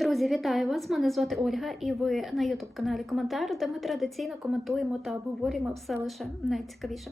Друзі, вітаю вас! Мене звати Ольга, і ви на youtube каналі Коментар, де ми традиційно коментуємо та обговорюємо все лише найцікавіше.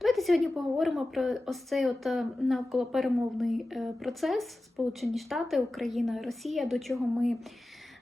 Давайте сьогодні поговоримо про ось цей от е, навколо перемовний е, процес Сполучені Штати, Україна, Росія, до чого ми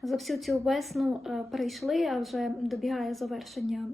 за всю цю весну е, перейшли, а вже добігає завершення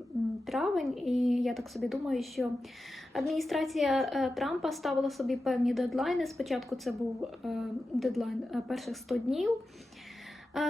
травень. І я так собі думаю, що адміністрація Трампа ставила собі певні дедлайни. Спочатку це був дедлайн перших 100 днів.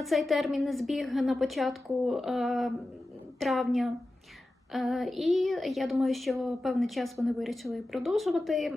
Цей термін збіг на початку е, травня. Е, І я думаю, що певний час вони вирішили продовжувати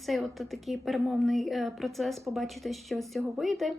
цей от такий перемовний е, процес, побачити, що з цього вийде.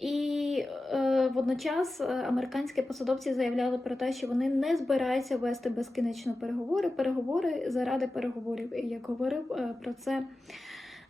І е, водночас американські посадовці заявляли про те, що вони не збираються вести безкінечно переговори, переговори заради переговорів. І як говорив е, про це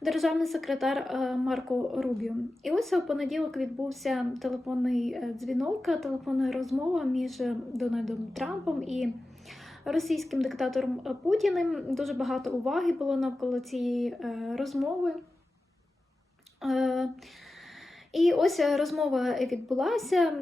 державний секретар е, Марко Рубіо. І ось у понеділок відбувся телефонний е, дзвінок, телефонна розмова між Дональдом Трампом і російським диктатором Путіним. Дуже багато уваги було навколо цієї е, розмови. І ось розмова відбулася.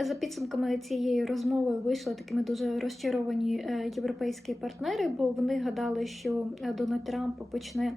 За підсумками цієї розмови вийшли такими дуже розчаровані європейські партнери, бо вони гадали, що Дональд Трамп почне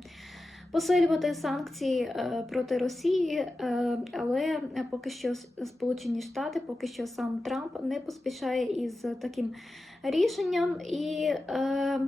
посилювати санкції е, проти Росії, е, але поки що Сполучені Штати, поки що сам Трамп не поспішає із таким рішенням. І е,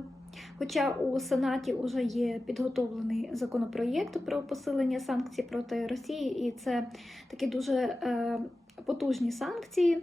Хоча у Сенаті вже є підготовлений законопроєкт про посилення санкцій проти Росії, і це такі дуже потужні санкції.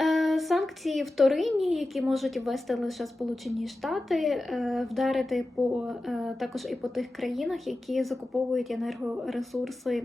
Е, Санкції вторинні, які можуть ввести лише Сполучені Штати, е, вдарити по е, також і по тих країнах, які закуповують енергоресурси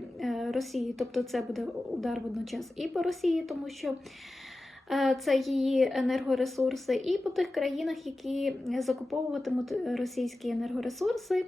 Росії. Тобто це буде удар водночас і по Росії, тому що це її енергоресурси, і по тих країнах, які закуповуватимуть російські енергоресурси.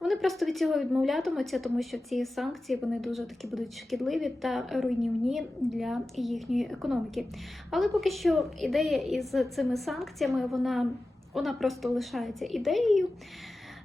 Вони просто від цього відмовлятимуться, тому що ці санкції вони дуже такі будуть шкідливі та руйнівні для їхньої економіки. Але поки що ідея із цими санкціями вона, вона просто лишається ідеєю.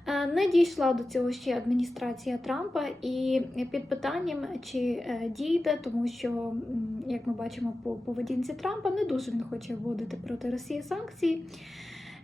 Е, Не дійшла до цього ще адміністрація Трампа, і під питанням, чи е, дійде, тому що, як ми бачимо по поведінці Трампа, не дуже він хоче вводити проти Росії санкції.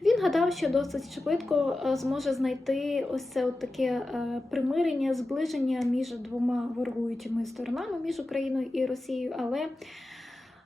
Він гадав, що досить швидко е, зможе знайти ось це от таке е, примирення, зближення між двома ворогуючими сторонами, між Україною і Росією, але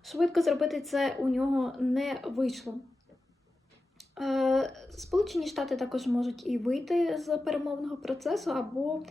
швидко зробити це у нього не вийшло. Е, Сполучені Штати також можуть і вийти з перемовного процесу або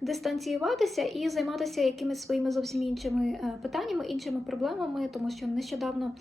дистанціюватися і займатися якимись своїми зовсім іншими е, питаннями, іншими проблемами, тому що нещодавно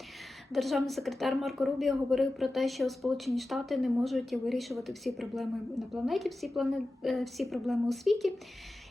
державний секретар Марко Рубіо говорив про те, що Сполучені Штати не можуть вирішувати всі проблеми на планеті, всі плане... е, всі проблеми у світі.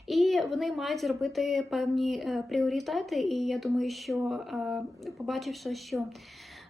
І вони мають зробити певні е, пріоритети. І я думаю, що побачивши, що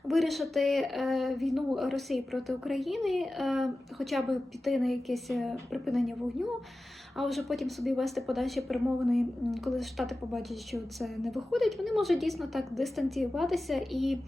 вирішити е, війну Росії проти України, е, хоча б піти на якесь е, припинення вогню, а вже потім собі вести подальші перемовини, коли Штати побачать, що це не виходить, вони можуть дійсно так дистанціюватися і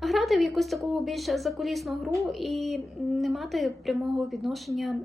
грати в якусь таку більш закулісну гру і не мати прямого відношення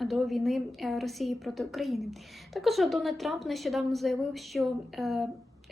до війни Росії проти України. Також Дональд Трамп нещодавно заявив, що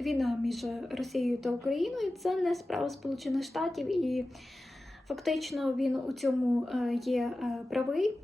війна між Росією та Україною це не справа Сполучених Штатів, і фактично він у цьому е, є е, правий.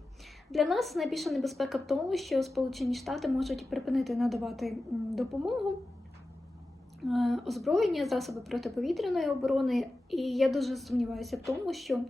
Для нас найбільша небезпека в тому, що Сполучені Штати можуть припинити надавати допомогу. е, Озброєння, засоби протиповітряної оборони, і я дуже сумніваюся в тому, що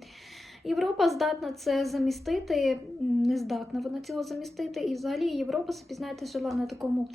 Європа здатна це замістити, не здатна вона цього замістити. І взагалі Європа собі, знаєте, жила на такому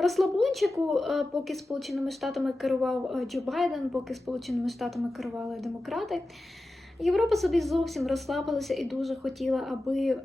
розслабончику, е, поки Сполученими Штатами керував е, Джо Байден, поки Сполученими Штатами керували демократи. Європа собі зовсім розслабилася і дуже хотіла, аби е,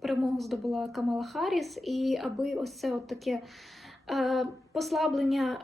перемогу здобула Камала Харріс, і аби ось це от таке послаблення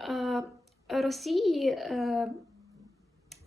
Росії.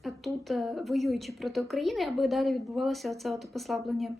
Е, Тут е, воюючи проти України, аби далі відбувалося це от послаблення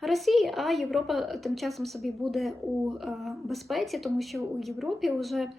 Росії, а Європа тим часом собі буде у е, безпеці, тому що у Європі вже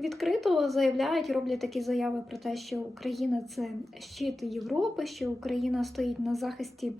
відкрито заявляють, роблять такі заяви про те, що Україна це щит Європи, що Україна стоїть на захисті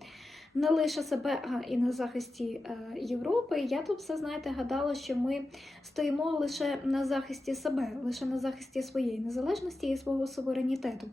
не лише себе, а і на захисті Європи. Я тут все знаєте, гадала, що ми стоїмо лише на захисті себе, лише на захисті своєї незалежності і свого суверенітету.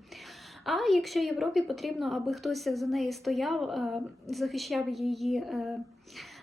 А якщо Європі потрібно, аби хтось за неї стояв, е, захищав її е,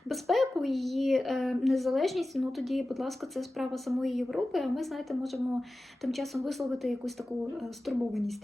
безпеку, її е, незалежність, ну тоді, будь ласка, це справа самої Європи. А ми, знаєте, можемо тим часом висловити якусь таку стурбованість.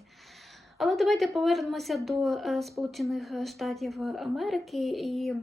Але давайте повернемося до Сполучених Штатів Америки і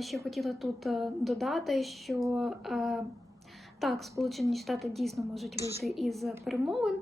ще хотіла тут додати, що так, Сполучені Штати дійсно можуть вийти із перемовин.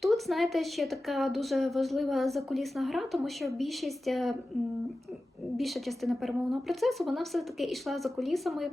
Тут, знаєте, ще така дуже важлива закулісна гра, тому що більшість, е, більша частина перемовного процесу вона все-таки йшла за кулісами.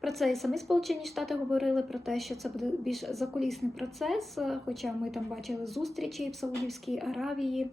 Про це і самі Сполучені Штати говорили про те, що це буде більш закулісний процес. е, Хоча ми там бачили зустрічі в Саудівській Аравії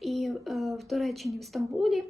і е, в Туреччині в Стамбулі.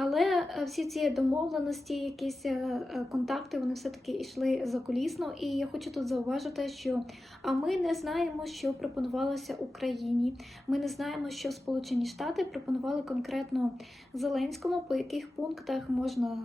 Але е, всі ці домовленості, якісь е, е, контакти, вони все-таки йшли закулісно. І я хочу тут зауважити, що а ми не знаємо, що пропонувалося Україні. Ми не знаємо, що Сполучені Штати пропонували конкретно Зеленському, по яких пунктах можна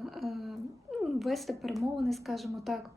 ну, вести перемовини, скажімо так.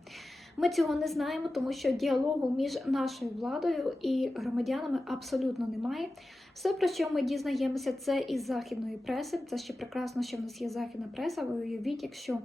Ми цього не знаємо, тому що діалогу між нашою владою і громадянами абсолютно немає. Все, про що ми дізнаємося, це із західної преси. Це ще прекрасно, що в нас є західна преса. Ви уявіть, якщо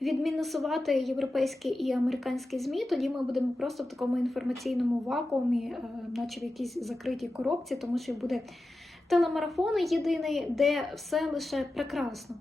відмінусувати європейські і американські ЗМІ, тоді ми будемо просто в такому інформаційному вакуумі, е, наче в якійсь закритій коробці, тому що буде телемарафон єдиний, де все лише прекрасно.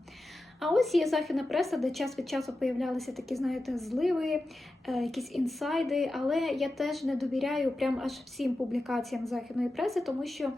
А ось є західна преса, де час від часу появлялися такі, знаєте, зливи, е, якісь інсайди. Але я теж не довіряю прям аж всім публікаціям західної преси, тому що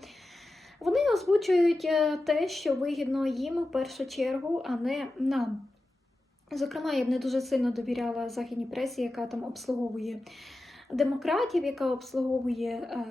вони озвучують е, те, що вигідно їм в першу чергу, а не нам. Зокрема, я б не дуже сильно довіряла західній пресі, яка там обслуговує демократів, яка обслуговує е,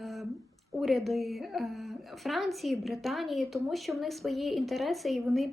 уряди е, Франції, Британії, тому що в них свої інтереси і вони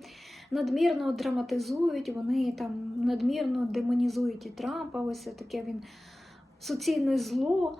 надмірно драматизують, вони там надмірно демонізують і Трампа. Ось таке він суцільне зло,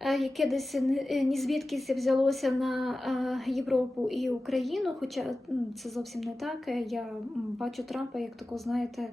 е, яке десь ні- звідкись взялося на е, Європу і Україну. Хоча це зовсім не так. Я бачу Трампа як такого, знаєте.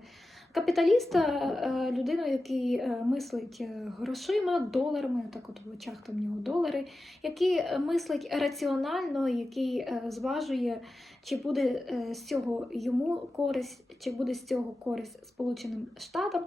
Капіталіста, е, людину, який е, мислить е, грошима, доларами, так от в очах там в нього долари, який мислить раціонально, який зважує, чи буде з цього йому користь, чи буде з цього користь Сполученим Штатам.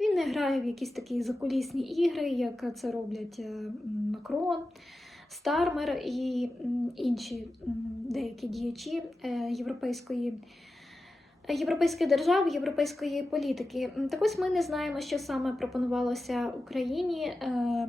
Він не грає в якісь такі закулісні ігри, як це роблять Макрон, Стармер і інші деякі діячі європейської. Європейських держав, європейської політики. Так ось ми не знаємо, що саме пропонувалося Україні, е,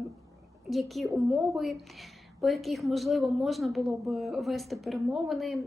які умови, по яких можливо можна було б вести перемовини.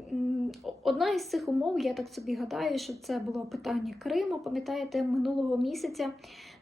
Одна із цих умов, я так собі гадаю, що це було питання Криму. Пам'ятаєте, минулого місяця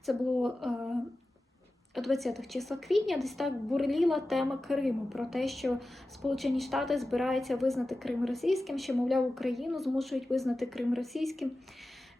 це було. Е, о 20-х числа квітня десь так бурліла тема Криму про те, що Сполучені Штати збираються визнати Крим російським, що, мовляв, Україну змушують визнати Крим російським.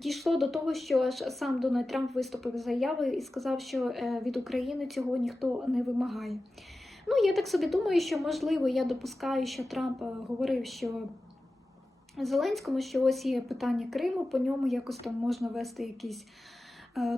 Дійшло до того, що аж сам Дональд Трамп виступив з заявою і сказав, що е, від України цього ніхто не вимагає. Ну, я так собі думаю, що можливо я допускаю, що Трамп е, говорив, що Зеленському, що ось є питання Криму, по ньому якось там можна вести якісь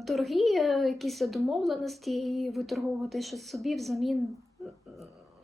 торги, е, якісь домовленості і виторговувати щось собі взамін.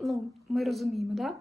Ну, ми розуміємо, да?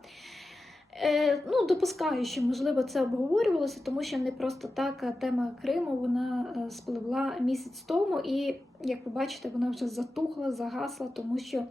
Е, ну, допускаю, що можливо це обговорювалося, тому що не просто так тема Криму вона е, спливла місяць тому, і як ви бачите, вона вже затухла, загасла, тому що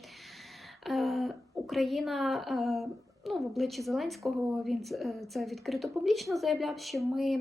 е, Україна. Е, Ну, в обличчі Зеленського він це- е, відкрито публічно заявляв, що ми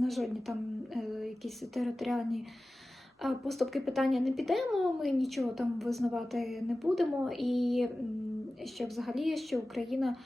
на жодні там е, якісь територіальні е, поступки питання не підемо, ми нічого там визнавати не будемо, і що взагалі що Україна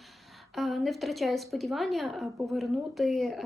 не втрачає сподівання повернути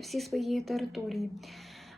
всі свої території.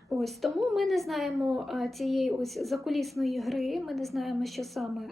Ось тому ми не знаємо цієї ось закулісної гри, ми не знаємо, що саме.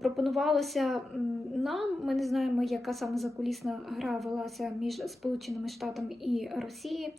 Пропонувалося нам. Ми не знаємо, яка саме закулісна гра велася між Сполученими Штатами і Росією.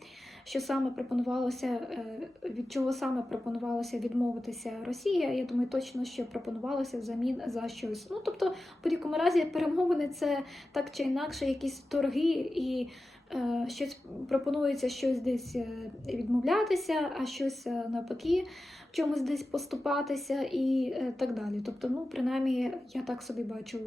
Що саме пропонувалося, е, від чого саме пропонувалося відмовитися Росія. Я думаю, точно що пропонувалося взамін за щось. Ну тобто, в будь-якому разі, перемовини це так чи інакше, якісь торги і. е, Щось пропонується щось десь е, відмовлятися, а щось навпаки в чомусь десь поступатися і так далі. Тобто, ну, принаймні, я так собі бачу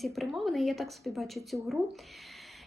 ці перемовини, я так собі бачу цю гру.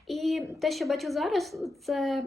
І те, що бачу зараз, це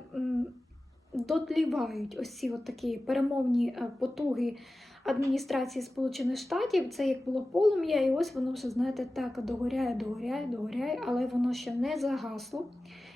дотлівають ось ці от такі перемовні е, потуги адміністрації Сполучених Штатів. Це як було полум'я, і ось воно вже, знаєте, так догоряє, догоряє, догоряє, але воно ще не загасло.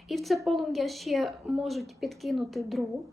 І в це полум'я ще можуть підкинути дров.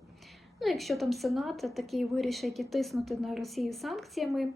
Ну, якщо там Сенат такий вирішить тиснути на Росію санкціями,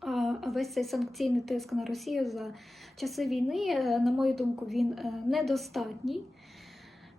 а весь цей санкційний тиск на Росію за часи війни, е, на мою думку, він е, недостатній.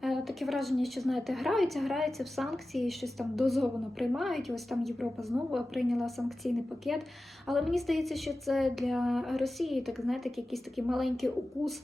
Е, Таке враження, що знаєте, граються, граються в санкції, щось там дозовано приймають. Ось там Європа знову прийняла санкційний пакет. Але мені здається, що це для Росії, так знаєте, якийсь такий маленький укус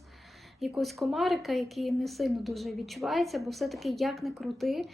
якогось комарика, який не сильно дуже відчувається, бо все-таки як не крути.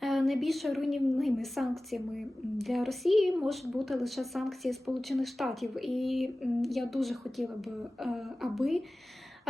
е, Найбільш руйнівними санкціями для Росії можуть бути лише санкції Сполучених Штатів, і я дуже хотіла б, е, аби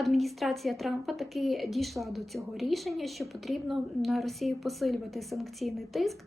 адміністрація Трампа таки дійшла до цього рішення, що потрібно на Росію посилювати санкційний тиск,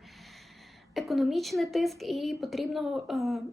економічний тиск, і потрібно е,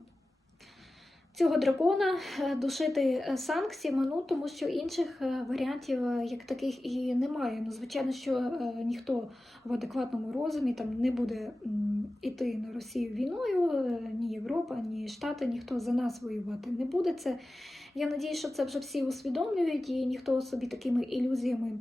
цього дракона е, душити е, санкціями, ну тому що інших е, варіантів як таких і немає. Ну, звичайно, що ніхто в адекватному розумі там не буде іти на Росію війною, ні Європа, ні Штати, ніхто за нас воювати не буде. Це я надію, що це вже всі усвідомлюють, і ніхто собі такими ілюзіями.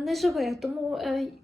Не живе, тому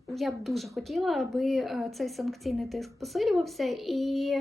я б дуже хотіла, аби цей санкційний тиск посилювався і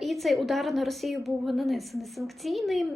І цей удар на Росію був нанесений санкційний.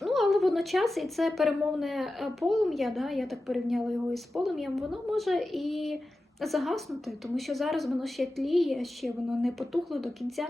Ну, але водночас і це перемовне е, полум'я, да, я так порівняла його із полум'ям, воно може і загаснути, тому що зараз воно ще тліє, ще воно не потухло до кінця,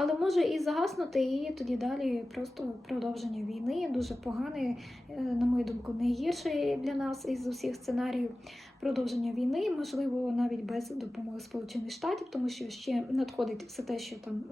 але може і загаснути, і тоді далі просто продовження війни дуже погане, на мою думку, найгірший для нас із усіх сценаріїв продовження війни, можливо, навіть без допомоги Сполучених Штатів, тому що ще надходить все те, що там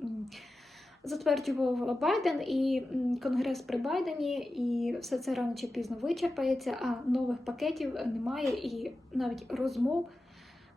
затверджував Байден і Конгрес при Байдені, і все це рано чи пізно вичерпається, а нових пакетів немає, і навіть розмов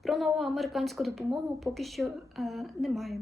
про нову американську допомогу поки що е, немає.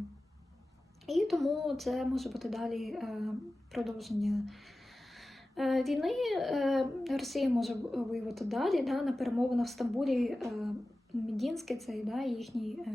І тому це може бути далі е, продовження. Е, Війни е, Росія може воювати далі да, на перемовинах в Стамбулі. Медінський, цей да, їхній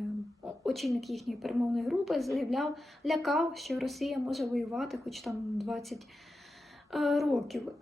очільник їхньої перемовної групи, заявляв, лякав, що Росія може воювати хоч там 20 е, років.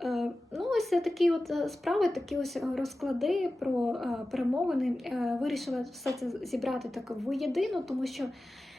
Ну, ось такі от справи, такі ось розклади про перемовини. Вирішила все це зібрати так воєдино, тому що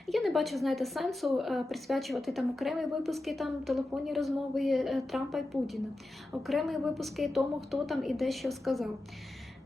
я не бачу, знаєте, сенсу е, присвячувати там окремі випуски, там телефонні розмови е, Трампа і Путіна, окремі випуски тому, хто там і де що сказав.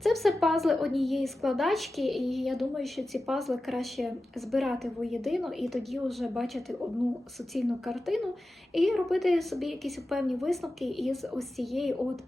Це все пазли однієї складачки, і я думаю, що ці пазли краще збирати воєдино і тоді вже бачити одну суцільну картину і робити собі якісь певні висновки із ось цієї от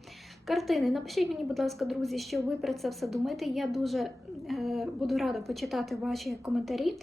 картини. Напишіть мені, будь ласка, друзі, що ви про це все думаєте. Я дуже е, буду рада почитати ваші коментарі.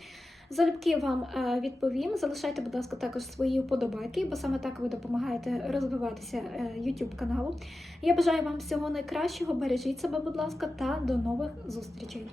Залюбки вам е, відповім. Залишайте, будь ласка, також свої вподобайки, бо саме так ви допомагаєте розвиватися е, YouTube каналу. Я бажаю вам всього найкращого. Бережіть себе, будь ласка, та до нових зустрічей.